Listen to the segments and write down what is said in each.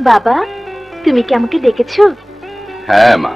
বাবা তুমি কি আমাকে ডেকেছো হ্যাঁ মা।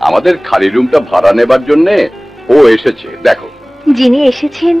আমাদের খালি রুমটা ভাড়া নেবার জন্য ও এসেছে দেখো। যিনি এসেছেন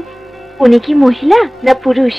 উনি কি মহিলা না পুরুষ?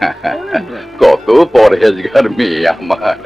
কত পরহেজগার মেয়ে আমার।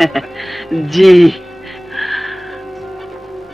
জি।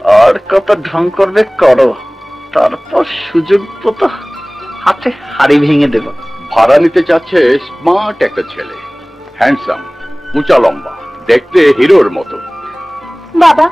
আর কত ঢং করবে করো তারপর সুযোগ মতো হাতে হাড়ি ভেঙে দেব। ভাড়া নিতে চাচ্ছে স্মার্ট একটা ছেলে হ্যান্ডসাম উঁচা লম্বা দেখতে হিরোর মতো। বাবা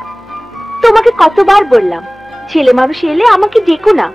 তোমাকে কতবার বললাম ছেলে মানুষ এলে আমাকে ডেকো না।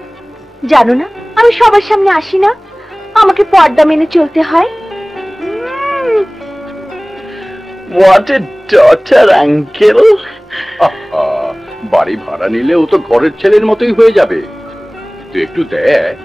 জানো না আমি সবার সামনে আসি না? আমাকে পর্দা মেনে চলতে হয়। হোয়াট এ ডটার আঙ্কেল বাড়ি ভাড়া নিলে ও তো ঘরের ছেলের মতোই হয়ে যাবে। তুই একটু দেখ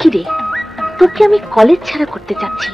কিরে তোকে আমি কলেজ ছাড়া করতে চাচ্ছি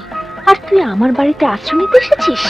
আর তুই আমার বাড়িতে আশ্রয় নিতে এসেছিস?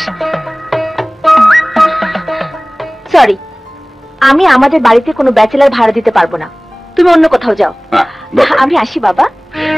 সরি আমি আমাদের বাড়িতে কোনো ব্যাচেলার ভাড়া দিতে পারব না। তুমি অন্য কোথাও যাও। হ্যাঁ। আমি আসি বাবা।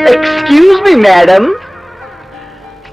এক্সকিউজ মি ম্যাডাম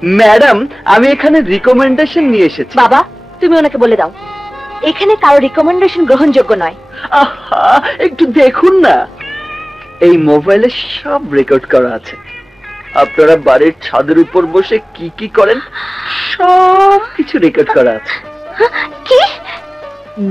ম্যাডাম আমি এখানে রিকমেন্ডেশন নিয়ে এসেছি। বাবা তুমি ওনাকে বলে দাও। এখানে কারও রিকমেন্ডেশন গ্রহণযোগ্য নয়। আহা একটু দেখুন না। এই মোবাইলে সব রেকর্ড করা আছে। আপনারা বাড়ির ছাদের উপর বসে কি কি করেন সব কিছু রেকর্ড করা আছে। কি?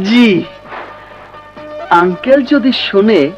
জি। আঙ্কেল যদি শুনে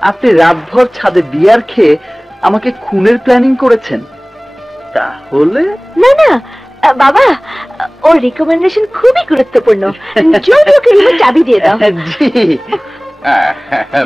আপনি রাতভর ছাদে বিয়ার খেয়ে আমাকে খুনের প্ল্যানিং করেছেন। তাহলে? না না বাবা ওর রিকমেন্ডেশন খুবই গুরুত্বপূর্ণ। জলদি ওকে চাবি দিয়ে দাও। জি।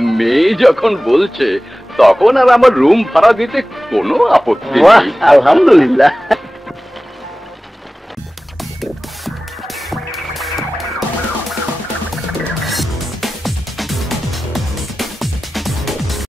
মেয়ে যখন বলছে তখন আর আমার রুম ভাড়া দিতে কোনো আপত্তি নেই। আলহামদুলিল্লাহ।